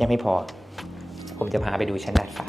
ยังไม่พอ ผมจะพาไปดูชั้นดาดฟ้า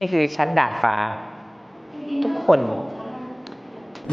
นี่คือชั้นดาดฟ้า ทุกคน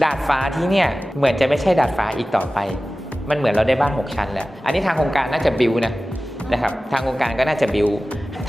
ดาดฟ้าที่เนี่ยเหมือนจะไม่ใช่ดาดฟ้าอีกต่อไป มันเหมือนเราได้บ้าน 6 ชั้นแล้ว อันนี้ทางโครงการน่าจะบิวนะนะครับ ทางโครงการก็น่าจะบิว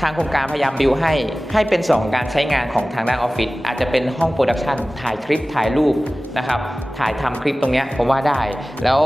ทางโครงการพยายามบิวให้ให้เป็น2การใช้งานของทางด้านออฟฟิศอาจจะเป็นห้องโปรดักชันถ่ายคลิปถ่ายรูปนะครับถ่ายทำคลิปตรงนี้ผมว่าได้ แล้ว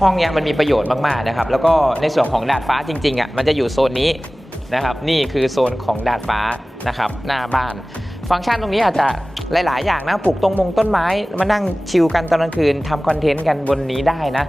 ห้องนี้มันมีประโยชน์มากๆนะครับ แล้วก็ในส่วนของดาดฟ้าจริงๆอะมันจะอยู่โซนนี้นะครับ นี่คือโซนของดาดฟ้านะครับหน้าบ้าน ฟังก์ชันตรงนี้อาจจะหลาย ๆ อย่างนะปลูกต้นมงต้นไม้มานั่งชิลกันตอนกลางคืนทำคอนเทนต์กันบนนี้ได้นะ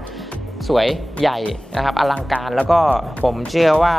สวยใหญ่นะครับอลังการแล้วก็ผมเชื่อว่า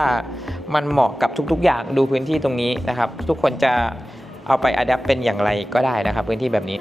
มันเหมาะกับทุกๆ อย่างดูพื้นที่ตรงนี้นะครับ ทุกคนจะเอาไปอัดแอปเป็นอย่างไรก็ได้นะครับ พื้นที่แบบนี้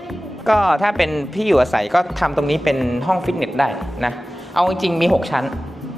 ก็ถ้าเป็นพี่อยู่อาศัยก็ทำตรงนี้เป็นห้องฟิตเนสได้นะเอาจริงๆมี 6 ชั้น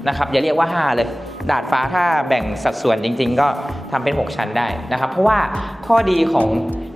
นะครับอย่าเรียกว่า 5 เลย ดาดฟ้าถ้าแบ่งสัดส่วนจริง ๆ ก็ทำเป็น 6 ชั้นได้นะครับ เพราะว่าข้อดีของ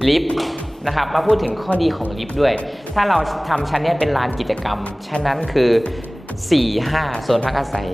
ลิฟต์ นะครับมาพูดถึงข้อดีของลิฟต์ด้วย ถ้าเราทำชั้นนี้เป็นลานกิจกรรม ชั้นนั้นคือ 4 5โซนพักอาศัย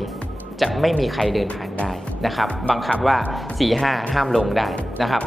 จะไม่มีใครเดินผ่านได้นะครับ บังคับว่า 4 5 ห้ามลงได้นะครับ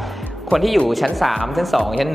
คนที่อยู่ชั้น 3 ชั้น 2 ชั้น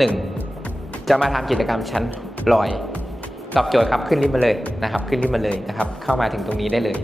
1 จะมาทำกิจกรรมชั้นลอย ตอบโจทย์ครับขึ้นลิฟต์มาเลยนะครับ ขึ้นลิฟต์มาเลยนะครับ เข้ามาถึงตรงนี้ได้เลย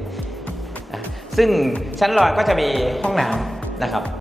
ซึ่งชั้นลอยก็จะมีห้องน้ำนะครับ